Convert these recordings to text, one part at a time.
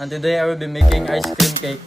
and today I will be making ice cream cake.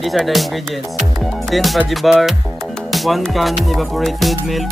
These are the ingredients. 10 Fudgee Barr, 1 can evaporated milk,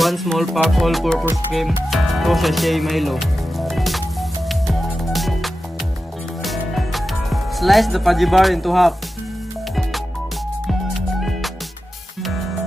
1 small pack all-purpose cream, 2 sachet Milo. Slice the Fudgee Barr into half.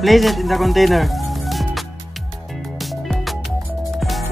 Place it in the container.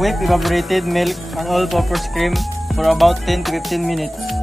Whip evaporated milk and all-purpose cream for about 10 to 15 minutes.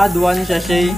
Add 1 sachet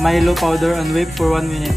Milo powder and whip for 1 minute.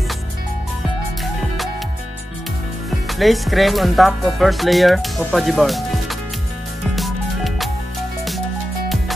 Place cream on top of first layer of Fudgee Barr.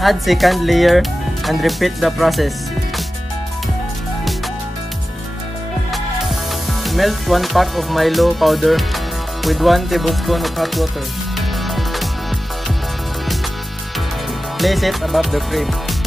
Add second layer and repeat the process. Melt 1 pack of Milo powder with 1 tablespoon of hot water. Place it above the cream.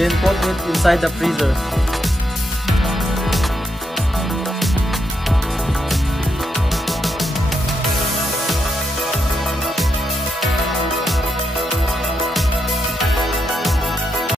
Then put it inside the freezer.